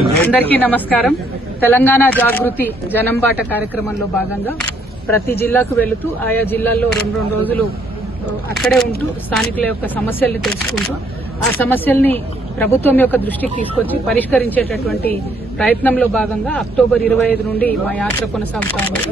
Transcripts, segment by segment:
అందరికీ నమస్కారం. తెలంగాణ జాగృతి జనంబాట కార్యక్రమంలో భాగంగా ప్రతి జిల్లాకు వెళుతూ ఆయా జిల్లాల్లో రెండు రెండు రోజులు అక్కడే ఉంటూ స్థానికుల యొక్క సమస్యల్ని తెలుసుకుంటూ ఆ సమస్యల్ని ప్రభుత్వం యొక్క దృష్టికి తీసుకొచ్చి పరిష్కరించేటటువంటి ప్రయత్నంలో భాగంగా అక్టోబర్ ఇరవై ఐదు నుండి మా యాత్ర కొనసాగుతా ఉంది.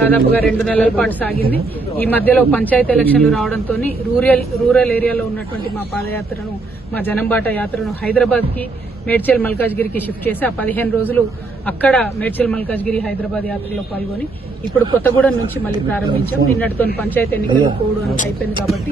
దాదాపుగా రెండు నెలల పాటు సాగింది. ఈ మధ్యలో పంచాయతీ ఎలక్షన్లు రావడంతో రూరల్ రూరల్ ఏరియాలో ఉన్నటువంటి మా పాదయాత్రను మా జనంబాట యాత్రను హైదరాబాద్కి మేడ్చల్ మల్కాజ్గిరికి షిఫ్ట్ చేసి ఆ పదిహేను రోజులు అక్కడ మేడ్చల్ మల్కాజ్గిరి హైదరాబాద్ యాత్రలో పాల్గొని ఇప్పుడు కొత్తగూడెం నుంచి మళ్ళీ ప్రారంభించాం. నిన్నటితో పంచాయతీ ఎన్నికలు కోడ్ అయిపోయింది కాబట్టి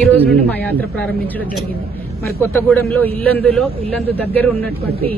ఈ రోజు నుండి మా యాత్ర ప్రారంభించడం జరిగింది. మరి కొత్తగూడెంలో ఇల్లందులో ఇల్లందు దగ్గర ఉన్నటువంటి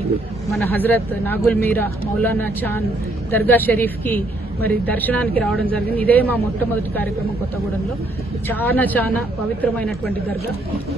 మన హజరత్ నాగుల్ మీరా మౌలానా చాన్ దర్గా షరీఫ్కి మరి దర్శనానికి రావడం జరిగింది. ఇదే మా మొట్టమొదటి కార్యక్రమం కొత్తగూడెంలో. చాలా చాలా పవిత్రమైనటువంటి దర్గా.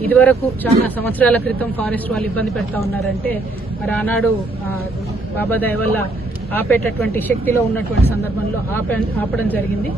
ఇదివరకు చాలా సంవత్సరాల క్రితం ఫారెస్ట్ వాళ్ళు ఇబ్బంది పెడతా ఉన్నారంటే మరి ఆనాడు బాబా దయ వల్ల ఆపేటటువంటి శక్తిలో ఉన్నటువంటి సందర్భంలో ఆపడం జరిగింది.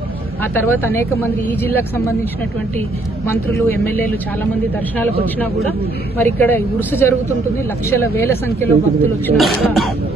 ఆ తర్వాత అనేక మంది ఈ జిల్లాకు సంబంధించినటువంటి మంత్రులు ఎమ్మెల్యేలు చాలా మంది దర్శనాలకు వచ్చినా కూడా మరి ఇక్కడ ఉరుసు జరుగుతుంటుంది. లక్షల వేల సంఖ్యలో భక్తులు వచ్చినా కూడా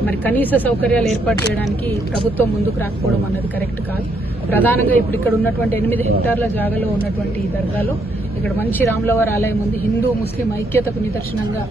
మరి కనీస సౌకర్యాలు ఏర్పాటు చేయడానికి ప్రభుత్వం ముందుకు రాకపోవడం అన్నది కరెక్ట్ కాదు. ప్రధానంగా ఇప్పుడు ఇక్కడ ఉన్నటువంటి ఎనిమిది హెక్టార్ల జాగాలో ఉన్నటువంటి ఈ దర్గాలో ఇక్కడ మంచి రాములవారి ఆలయం ఉంది. హిందూ ముస్లిం ఐక్యతకు నిదర్శనంగా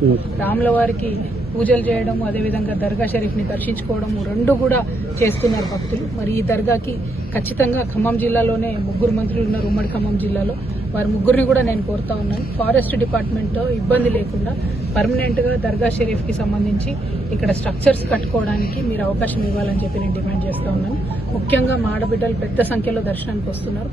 రాములవారికి పూజలు చేయడం అదేవిధంగా దర్గా షరీఫ్ని దర్శించుకోవడం రెండు కూడా చేసుకున్నారు భక్తులు. మరి ఈ దర్గాకి ఖచ్చితంగా ఖమ్మం జిల్లాలోనే ముగ్గురు మంత్రులు ఉన్నారు ఉమ్మడి ఖమ్మం జిల్లాలో. వారి ముగ్గురిని కూడా నేను కోరుతా ఉన్నాను. ఫారెస్ట్ డిపార్ట్మెంట్తో ఇబ్బంది లేకుండా పర్మనెంట్గా దర్గా షరీఫ్కి సంబంధించి ఇక్కడ స్ట్రక్చర్స్ కట్టుకోవడానికి మీరు అవకాశం ఇవ్వాలని చెప్పి నేను డిమాండ్ చేస్తూ ఉన్నాను. ముఖ్యంగా మా ఆడబిడ్డలు పెద్ద సంఖ్యలో దర్శనానికి వస్తున్నారు.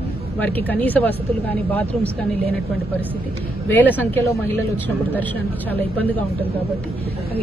వారికి కనీస వసతులు కానీ బాత్రూమ్స్ కానీ లేనటువంటి పరిస్థితి. వేల సంఖ్యలో మహిళలు వచ్చినప్పుడు దర్శనానికి చాలా ఇబ్బందిగా ఉంటుంది కాబట్టి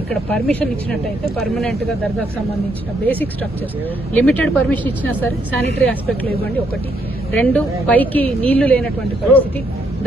ఇక్కడ పర్మిషన్ ఇచ్చినట్టయితే పర్మనెంట్గా దర్గాకు సంబంధించిన బేసిక్ స్ట్రక్చర్స్. లిమిటెడ్ పర్మిషన్ ఇచ్చినా సరే శానిటరీ ఆస్పెక్ట్లో ఇవ్వండి ఒకటి. రెండు పైకి నీళ్ళు లేనటువంటి పరిస్థితి.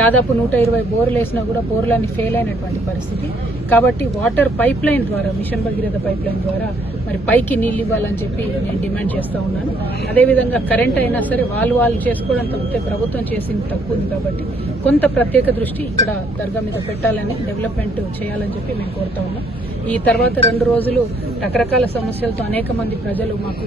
దాదాపు నూట ఇరవై బోర్లు వేసినా కూడా బోర్లన్నీ ఫెయిల్ అయినటువంటి పరిస్థితి. కాబట్టి వాటర్ పైప్ లైన్ ద్వారా మిషన్ భగీరథ పైప్ లైన్ ద్వారా మరి పైకి నీళ్ళు ఇవ్వాలని చెప్పి నేను డిమాండ్ చేస్తూ ఉన్నాను. అదేవిధంగా కరెంట్ అయినా సరే వాళ్ళు వాళ్ళు చేసుకోవడం తప్పితే ప్రభుత్వం చేసింది తక్కువ ఉంది కాబట్టి కొంత ప్రత్యేక దృష్టి ఇక్కడ దర్గా మీద పెట్టాలని డెవలప్మెంట్ చేయాలని చెప్పి మేము కోరుతా ఉన్నాం. ఈ తర్వాత రెండు రోజులు రకరకాల సమస్యలతో అనేక మంది ప్రజలు మాకు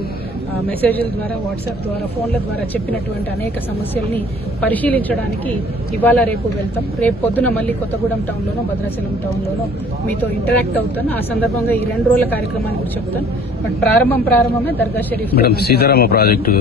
మెసేజ్ల ద్వారా వాట్సాప్ ద్వారా ఫోన్ల ద్వారా చెప్పినటువంటి అనేక సమస్యల్ని పరిశీలించడానికి ఇవాళ రేపు వెళ్తాం. రేపు పొద్దున మళ్ళీ కొత్తగూడెం టౌన్లోనో భద్రాచలం టౌన్లోనో మీతో ఇంటరాక్ట్ అవుతాను. ఆ సందర్భంగా ఈ రెండు రోజుల కార్యక్రమాన్ని గురించి చెప్తాను. బట్ ప్రారంభం ప్రారంభమే దర్గా షరీఫ్ మేడం సీతారామ ప్రాజెక్టు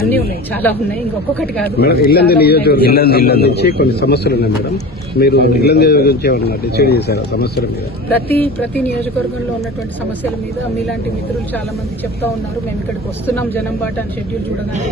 అన్నీ ఉన్నాయి చాలా ఉన్నాయి. ఇంకొకటి కాదు. మేడం ఇల్లందు నియోజకవర్గం ఇల్లందు, ఇల్లందు. నుంచి కొన్ని సమస్యలు ఉన్నాయి మేడం. మీరు ఇల్లందు గురించి ఏమన్నా డిసైడ్ చేశారా సమస్యల మీద? ప్రతి ప్రతి నియోజకవర్గంలో ఉన్నటువంటి సమస్యల మీద మీలాంటి మిత్రులు చాలా మంది చెప్తా ఉన్నారు. మేము ఇక్కడికి వస్తున్నాం జనం బాట అని షెడ్యూల్ చూడగానే.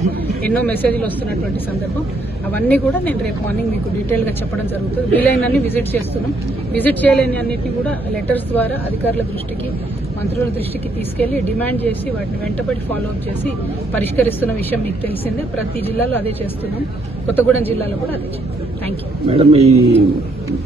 ఎన్నో మెసేజ్లు వస్తున్నటువంటి సందర్భం. అవన్నీ కూడా నేను రేపు మార్నింగ్ మీకు డీటెయిల్గా చెప్పడం జరుగుతుంది. వీలైనన్ని విజిట్ చేస్తున్నాం. విజిట్ చేయలేని అన్నింటినీ కూడా లెటర్స్ ద్వారా అధికారుల దృష్టికి మంత్రుల దృష్టికి తీసుకెళ్ళి డిమాండ్ చేసి వాటిని వెంటబడి ఫాలో అప్ చేసి పరిష్కరిస్తున్న విషయం మీకు తెలిసిందే. ప్రతి జిల్లాలో అదే చేస్తున్నాం. కొత్తగూడెం జిల్లాలో కూడా అదే చేస్తున్నాం. థ్యాంక్ యూ మేడం ఈ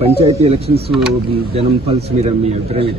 పంచాయతీ ఎలక్షన్స్ జనం పల్స్ మీద మీ అభిప్రాయం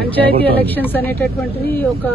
పంచాయతీ ఎలక్షన్స్ అనేటటువంటిది ఒక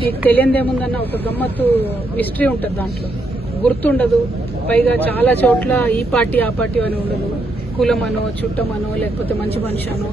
మీకు తెలియదు ఏముందన్న ఒక గమ్మత్తు హిస్టరీ ఉంటుంది దాంట్లో. గుర్తుండదు. పైగా చాలా చోట్ల ఈ పార్టీ ఆ పార్టీ అని ఉండదు. కులమనో చుట్టమనో లేకపోతే మంచి మనిషి అనో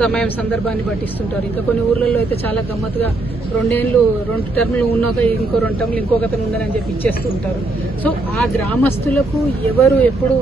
సమయం సందర్భాన్ని పట్టిస్తుంటారు. ఇంకా కొన్ని ఊర్లలో అయితే చాలా గమ్మత్తుగా రెండేళ్ళు రెండు టర్మ్లు ఉన్నాక ఇంకో రెండు టర్మ్లు ఇంకొక ఉందని చెప్పి ఇచ్చేస్తుంటారు. సో ఆ గ్రామస్తులకు ఎవరు ఎప్పుడు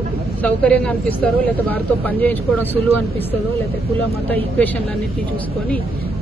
సౌకర్యంగా అనిపిస్తారో లేకపోతే వారితో పనిచేయించుకోవడం సులువు అనిపిస్తుందో లేకపోతే కుల మత ఈక్వేషన్లన్నింటినీ చూసుకొని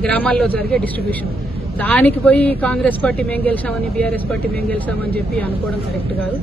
గ్రామాల్లో జరిగే డిస్ట్రిబ్యూషన్. దానికి పోయి కాంగ్రెస్ పార్టీ మేము గెలిచామని బీఆర్ఎస్ పార్టీ మేము గెలిచామని చెప్పి అనుకోవడం కరెక్ట్ కాదు.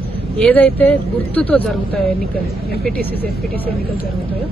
ఏదైతే గుర్తుతో జరుగుతాయో ఎన్నికలు ఎంపీటీసీ ఎంపీటీసీ ఎన్నికలు జరుగుతాయో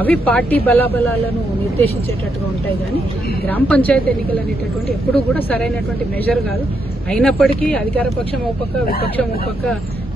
అవి పార్టీ బలాబలాలను నిర్దేశించేటట్టుగా ఉంటాయి కానీ గ్రామ పంచాయతీ ఎన్నికలు అనేటటువంటి ఎప్పుడూ కూడా సరైనటువంటి మెజర్ కాదు. అయినప్పటికీ అధికార పక్షం ఒక పక్క విపక్షం ఒక పక్క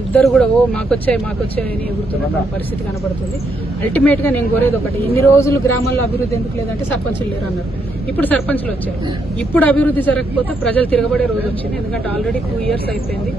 ఇద్దరు కూడా ఓ మాకొచ్చాయి మాకొచ్చాయి అని ఎగురుతున్న పరిస్థితి కనబడుతుంది అల్టిమేట్గా నేను కోరేది ఒకటి ఇన్ని రోజులు గ్రామాల్లో అభివృద్ధి ఎందుకు లేదంటే సర్పంచులు లేరు అన్నారు. ఇప్పుడు సర్పంచులు వచ్చారు. ఇప్పుడు అభివృద్ధి జరగకపోతే ప్రజలు తిరగబడే రోజు వచ్చింది. ఎందుకంటే ఆల్రెడీ టూ ఇయర్స్ అయిపోయింది.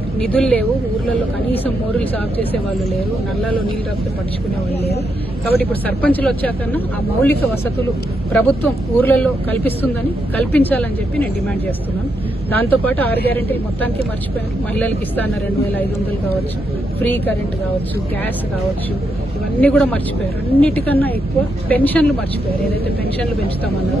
నిధులు లేవు. ఊర్లలో కనీసం మోరులు సాగు చేసే వాళ్ళు లేరు. నల్లాలో నీళ్ళు రాకపోతే పట్టించుకునే వాళ్ళు లేరు. కాబట్టి ఇప్పుడు సర్పంచులు వచ్చాకన్నా ఆ మౌలిక వసతులు ప్రభుత్వం ఊర్లలో కల్పిస్తుందని కల్పించాలని చెప్పి నేను డిమాండ్ చేస్తున్నాను. దాంతోపాటు ఆరు గ్యారెంటీలు మొత్తానికి మర్చిపోయారు మహిళలకు ఇస్తాన రెండు వేల ఐదు వందలు కావచ్చు ఫ్రీ కరెంట్ కావచ్చు గ్యాస్ కావచ్చు ఇవన్నీ కూడా మర్చిపోయారు. అన్నిటికన్నా ఎక్కువ పెన్షన్లు మర్చిపోయారు. ఏదైతే పెన్షన్లు పెంచుతామన్నారో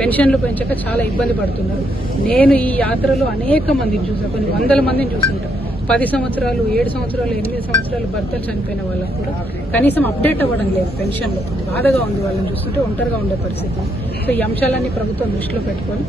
పెన్షన్లు పెంచక చాలా ఇబ్బంది పడుతున్నారు. నేను ఈ యాత్రలో అనేక మందిని చూసాను కొన్ని వందల మందిని చూసుంటాను పది సంవత్సరాలు ఏడు సంవత్సరాలు ఎనిమిది సంవత్సరాలు భర్తలు చనిపోయిన వాళ్ళకు కూడా కనీసం అప్డేట్ అవ్వడం లేదు పెన్షన్లో. బాధగా ఉంది వాళ్ళని చూస్తుంటే ఒంటరిగా ఉండే పరిస్థితి. సో ఈ అంశాలన్నీ ప్రభుత్వం దృష్టిలో పెట్టుకొని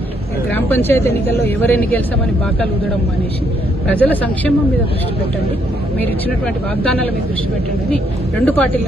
గ్రామ పంచాయతీ ఎన్నికల్లో ఎవరెన్ని గెలిచామని బాకాలు ఊదడం మానేసి ప్రజల సంక్షేమం మీద దృష్టి పెట్టండి. మీరు ఇచ్చినటువంటి వాగ్దానాల మీద దృష్టి పెట్టండి రెండు పార్టీలు